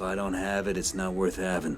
If I don't have it, it's not worth having.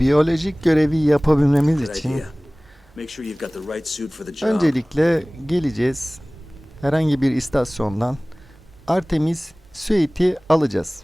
Biyolojik görevi yapabilmemiz için öncelikle geleceğiz. Herhangi bir istasyondan Artemis suite'i alacağız.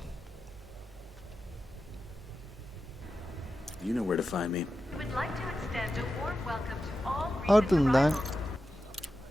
You know where to find me. Would like to extend a warm welcome to all recent Ardından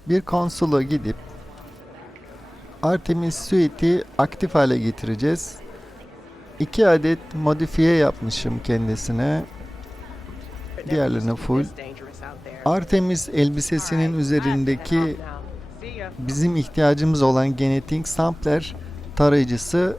bir konsola gidip Artemis Suite'i aktif hale getireceğiz. İki adet modifiye yapmışım kendisine. Diğerlerine full. Artemis elbisesinin üzerindeki bizim ihtiyacımız olan genetik sampler tarayıcısı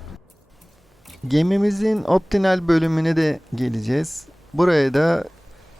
gemimizin optinal bölümüne de geleceğiz. Buraya da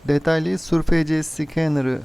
detaylı Surface Scanner'ı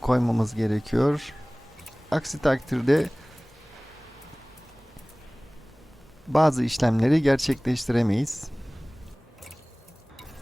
koymamız gerekiyor. Aksi takdirde bazı işlemleri gerçekleştiremeyiz.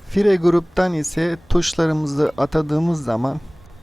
Fire gruptan ise tuşlarımızı atadığımız zaman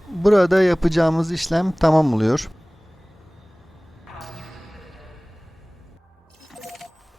burada yapacağımız işlem tamam oluyor.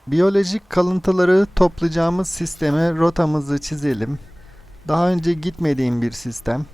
Biyolojik kalıntıları toplayacağımız sisteme rotamızı çizelim. Daha önce gitmediğim bir sistem.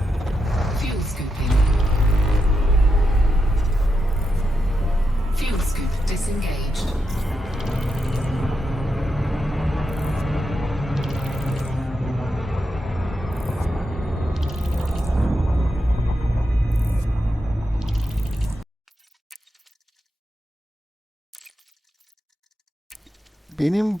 Benim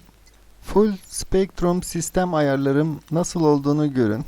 full spektrum sistem ayarlarım nasıl olduğunu görün.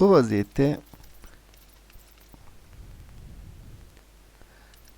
Bu vaziyette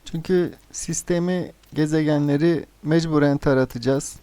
çünkü sistemi gezegenleri mecburen taratacağız.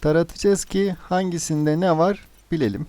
Taratacağız ki hangisinde ne var bilelim.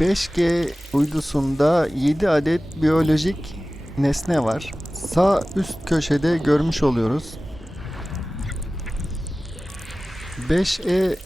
...5G uydusunda 7 adet biyolojik nesne var. Sağ üst köşede görmüş oluyoruz. 5E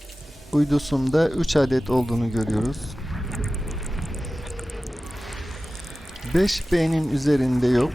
uydusunda 3 adet olduğunu görüyoruz. 5B'nin üzerinde yok.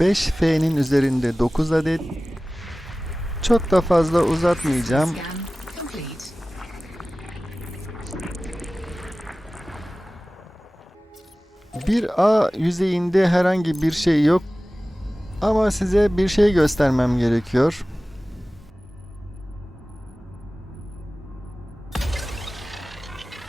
5F'nin üzerinde 9 adet. Çok da fazla uzatmayacağım. 1A yüzeyinde herhangi bir şey yok. Ama size bir şey göstermem gerekiyor.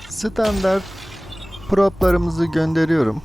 Standart proplarımızı gönderiyorum.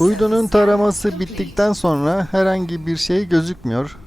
Uydunun taraması bittikten sonra herhangi bir şey gözükmüyor.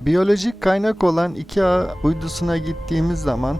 Biyolojik kaynak olan 2A uydusuna gittiğimiz zaman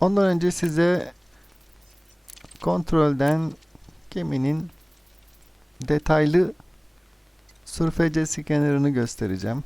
ondan önce size kontrolden geminin detaylı surface scanner'ını göstereceğim.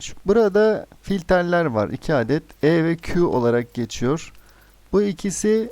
Şu, burada filtreler var. 2 adet E ve Q olarak geçiyor. Bu ikisi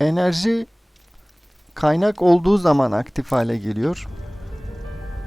enerji kaynak olduğu zaman aktif hale geliyor.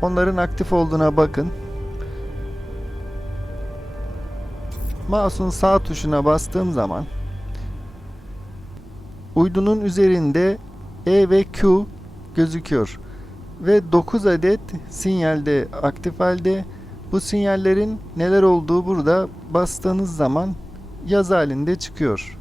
Onların aktif olduğuna bakın. Mouse'un sağ tuşuna bastığım zaman uydunun üzerinde E ve Q gözüküyor. Ve 9 adet sinyalde aktif halde. Bu sinyallerin neler olduğu burada bastığınız zaman yaz halinde çıkıyor.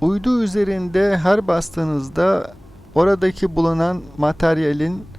Uydu üzerinde her bastığınızda oradaki bulunan materyalin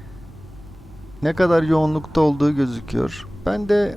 ne kadar yoğunlukta olduğu gözüküyor. Ben de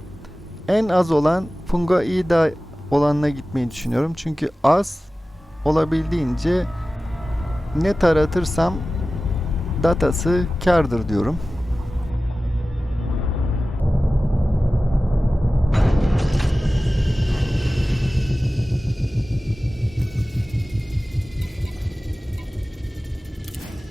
en az olan Funga Ida olanına gitmeyi düşünüyorum. Çünkü az olabildiğince ne taratırsam datası kardır diyorum.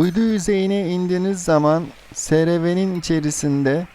Uydu yüzeyine indiğiniz zaman SRV'nin içerisinde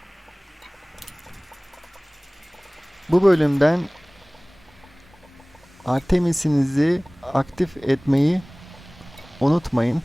bu bölümden Artemis'inizi aktif etmeyi unutmayın.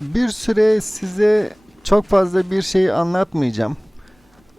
Bir süre size çok fazla bir şey anlatmayacağım.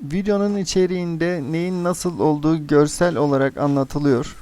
Videonun içeriğinde neyin nasıl olduğu görsel olarak anlatılıyor.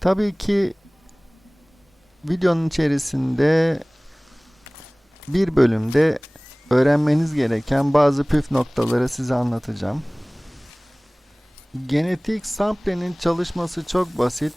Tabii ki videonun içerisinde bir bölümde öğrenmeniz gereken bazı püf noktaları size anlatacağım. Genetik samplenin çalışması çok basit.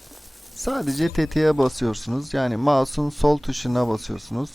Sadece tetiğe basıyorsunuz. Yani mouse'un sol tuşuna basıyorsunuz.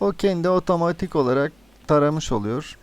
O kendi otomatik olarak taramış oluyor.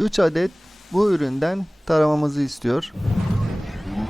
3 adet bu üründen taramamızı istiyor.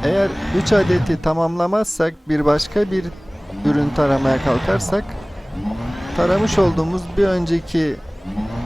Eğer 3 adeti tamamlamazsak bir başka bir ürün taramaya kalkarsak taramış olduğumuz bir önceki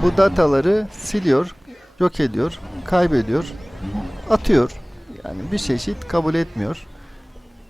bu dataları siliyor, yok ediyor, kaybediyor, atıyor. Yani bir çeşit kabul etmiyor.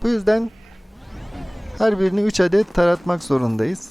Bu yüzden her birini 3 adet taratmak zorundayız.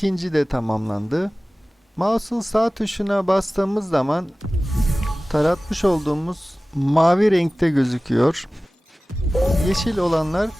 İkinci de tamamlandı. Mouse'un sağ tuşuna bastığımız zaman taratmış olduğumuz mavi renkte gözüküyor. Yeşil olanlar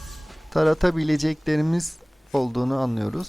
taratabileceklerimiz olduğunu anlıyoruz.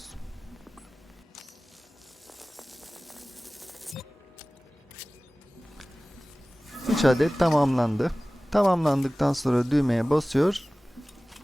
Üç adet tamamlandı. Tamamlandıktan sonra düğmeye basıyor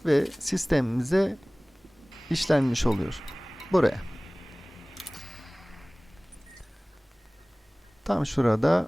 ve sistemimize işlenmiş oluyor. Buraya. Tam şurada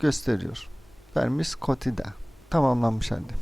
gösteriyor. Vermiş Kotida. Tamamlanmış halde.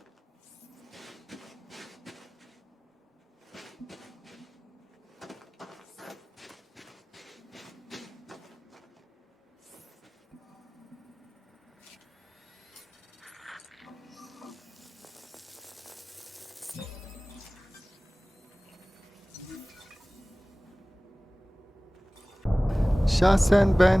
Şahsen ben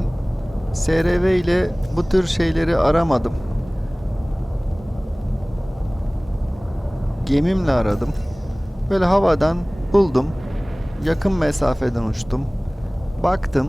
SRV ile bu tür şeyleri aramadım. gemimle aradım. Böyle havadan buldum. Yakın mesafeden uçtum. Baktım.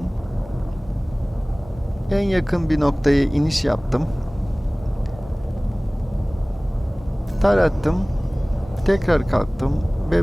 En yakın bir noktaya iniş yaptım. Tarattım. Tekrar kalktım ve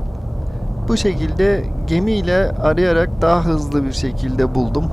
bu şekilde gemiyle arayarak daha hızlı bir şekilde buldum.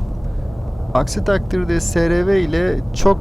Aksi takdirde SRV ile çok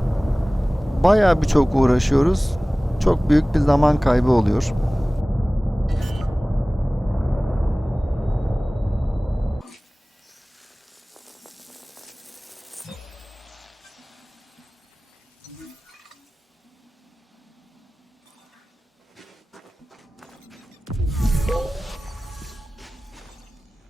bayağı bir çok uğraşıyoruz. Çok büyük bir zaman kaybı oluyor.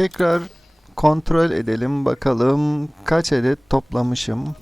Tekrar kontrol edelim bakalım kaç adet toplamışım.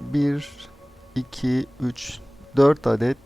Bir, iki, üç, dört adet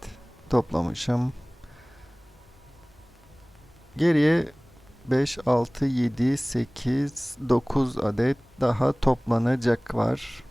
toplamışım. Geriye 5, 6, 7, 8, 9 adet daha toplanacak var.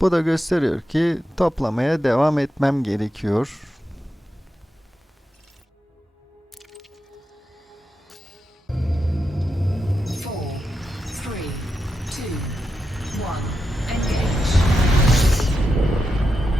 Bu da gösteriyor ki toplamaya devam etmem gerekiyor.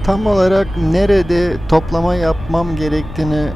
Tam olarak nerede toplama yapmam gerektiğini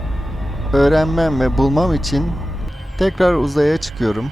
öğrenmem ve bulmam için tekrar uzaya çıkıyorum.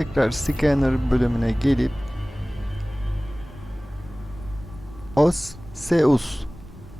Tekrar scanner bölümüne gelip Os Seus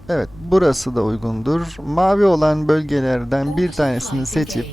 Evet, burası da uygundur. Mavi olan bölgelerden bir tanesini seçip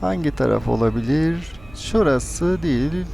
hangi taraf olabilir? Şurası değil.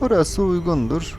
Burası uygundur.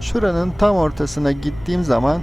Şuranın tam ortasına gittiğim zaman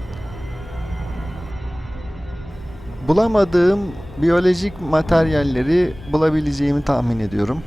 bulamadığım biyolojik materyalleri bulabileceğimi tahmin ediyorum.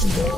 Gidip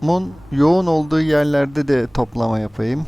Mun yoğun olduğu yerlerde de toplama yapayım.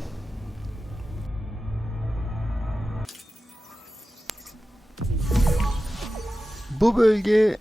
Bu bölge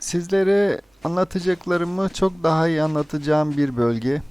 sizlere anlatacaklarımı çok daha iyi anlatacağım bir bölge.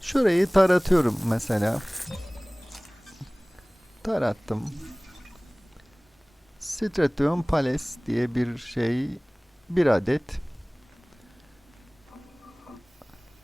Şurayı taratıyorum mesela. Tarattım. Stratium Palace diye bir şey bir adet.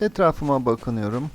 Etrafıma bakınıyorum.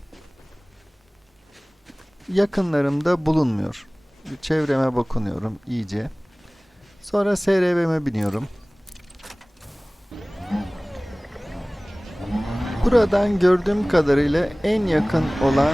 Yakınlarımda bulunmuyor. Çevreme bakınıyorum iyice. Sonra SRV'me biniyorum. Buradan gördüğüm kadarıyla en yakın olan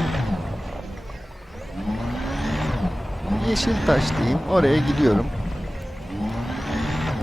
yeşil taş diyeyim. Oraya gidiyorum.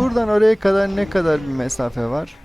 Buradan oraya kadar ne kadar bir mesafe var?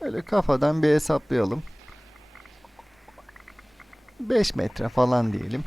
Öyle kafadan bir hesaplayalım. 5 metre falan diyelim.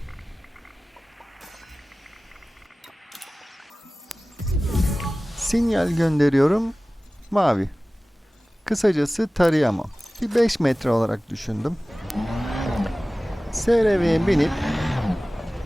Sinyal gönderiyorum. Mavi. Kısacası tarayamam. Bir 5 metre olarak düşündüm. SRV'ye binip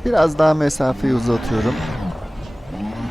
biraz daha mesafeyi uzatıyorum.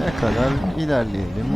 Ne kadar ilerleyelim.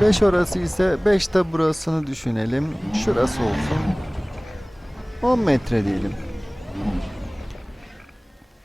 5 orası ise 5 de burasını düşünelim. Şurası olsun. 10 metre diyelim.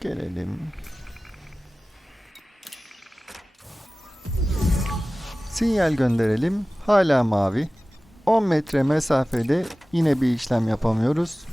Gelelim. Sinyal gönderelim. Hala mavi. 10 metre mesafede yine bir işlem yapamıyoruz.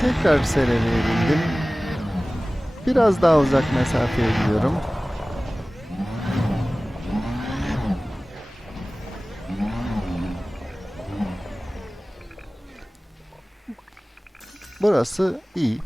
Tekrar SRV'ye bindim. Biraz daha uzak mesafeye gidiyorum. Burası iyi.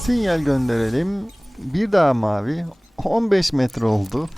Sinyal gönderelim. Bir daha mavi. 15 metre oldu.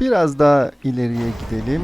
Biraz daha ileriye gidelim.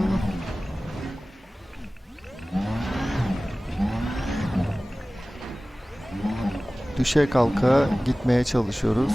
Düşe kalka gitmeye çalışıyoruz.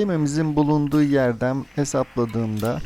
Gemimizin bulunduğu yerden hesapladığımda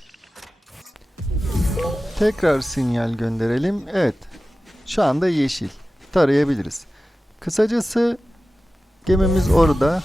tekrar sinyal gönderelim. Evet. Şu anda yeşil. Tarayabiliriz. Kısacası gemimiz orada.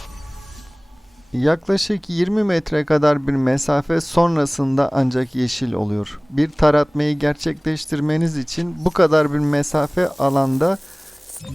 Yaklaşık 20 metre kadar bir mesafe sonrasında ancak yeşil oluyor. Bir taratmayı gerçekleştirmeniz için bu kadar bir mesafe alanda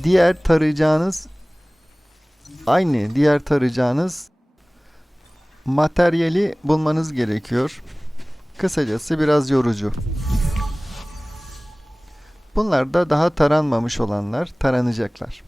diğer tarayacağınız aynı diğer tarayacağınız materyali bulmanız gerekiyor. Kısacası biraz yorucu. Bunlar da daha taranmamış olanlar taranacaklar.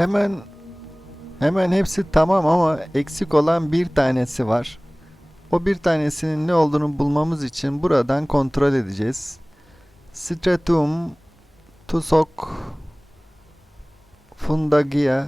Hemen hemen hepsi tamam ama eksik olan bir tanesi var. O bir tanesinin ne olduğunu bulmamız için buradan kontrol edeceğiz. Stratum Tusok Fundagia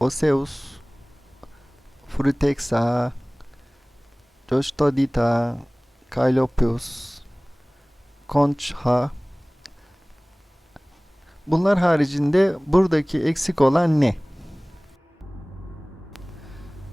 Oseus Frutexa Jostodita Kylopius Concha Bunlar haricinde buradaki eksik olan ne?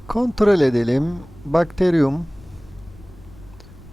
Kontrol edelim. Bakterium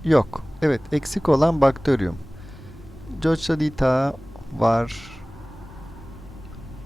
yok. Evet, eksik olan bakterium. Jochadita var.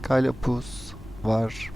Calopus var.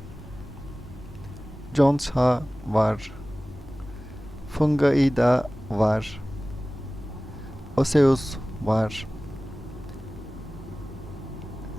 Jonesha var. Fungaida var. Oseus var.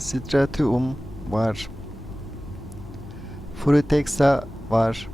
Stratium var. Frutexa var.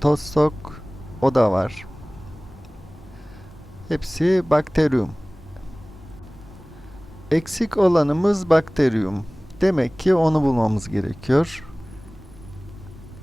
Tossok o da var. Hepsi bakterium. Eksik olanımız bakterium. Demek ki onu bulmamız gerekiyor.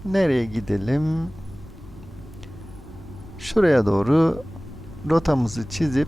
Nereye gidelim? Şuraya doğru rotamızı çizip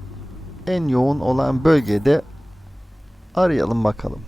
en yoğun olan bölgede arayalım bakalım.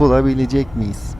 Bulabilecek miyiz?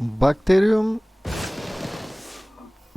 Bakterium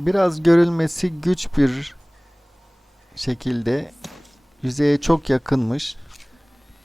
biraz görülmesi güç bir şekilde yüzeye çok yakınmış.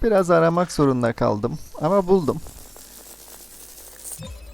Biraz aramak zorunda kaldım ama buldum.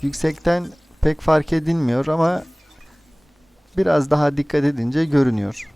Yüksekten pek fark edilmiyor ama biraz daha dikkat edince görünüyor.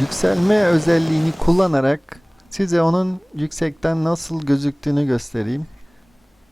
Yükselme özelliğini kullanarak size onun yüksekten nasıl gözüktüğünü göstereyim.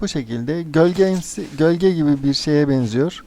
Bu şekilde gölgemsi, gölge gibi bir şeye benziyor.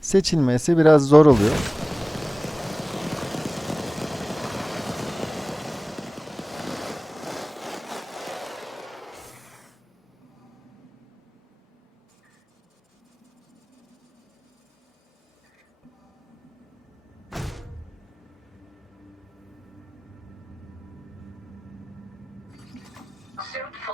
Seçilmesi biraz zor oluyor.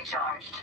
Suit fully charged.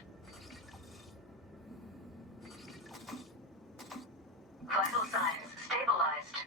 Vital signs stabilized.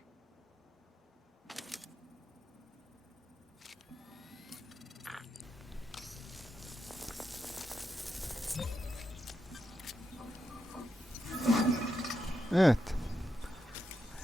Evet.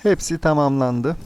Hepsi tamamlandı.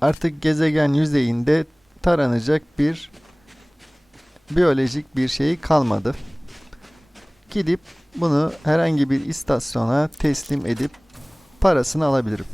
Artık gezegen yüzeyinde taranacak bir biyolojik bir şey kalmadı. Gidip bunu herhangi bir istasyona teslim edip parasını alabilirim.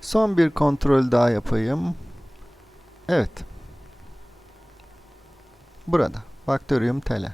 Son bir kontrol daha yapayım. Evet. Burada. Bakterium tele.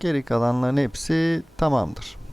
Geri kalanların hepsi tamamdır.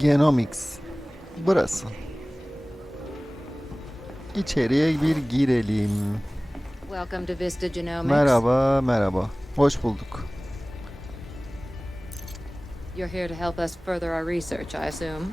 Genomics. Burası. İçeriye bir girelim. Welcome to Vista Genomics. Merhaba, merhaba. Hoş bulduk. You're here to help us further our research, I assume.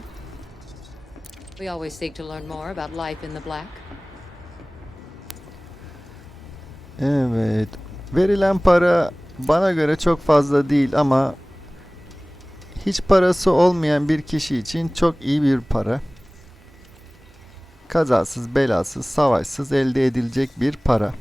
We always seek to learn more about life in the black. Evet. Verilen para bana göre çok fazla değil ama hiç parası olmayan bir kişi için çok iyi bir para. Kazasız, belasız, savaşsız elde edilecek bir para.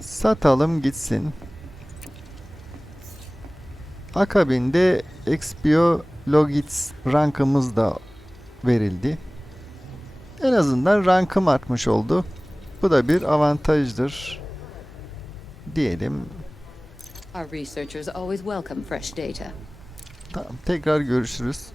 Satalım gitsin. Akabinde XPO Logits rankımız da verildi. En azından rankım artmış oldu. Bu da bir avantajdır. Diyelim. Our researchers always welcome fresh data. Tamam, tekrar görüşürüz.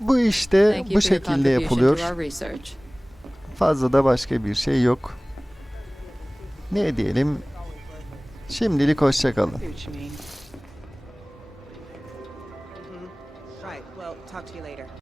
Bu işte Thank bu you for your şekilde contribution yapılıyor. to our research. Fazla da başka bir şey yok. Ne diyelim? Şimdilik hoşçakalın. Mhm. Right. Well, talk to you later.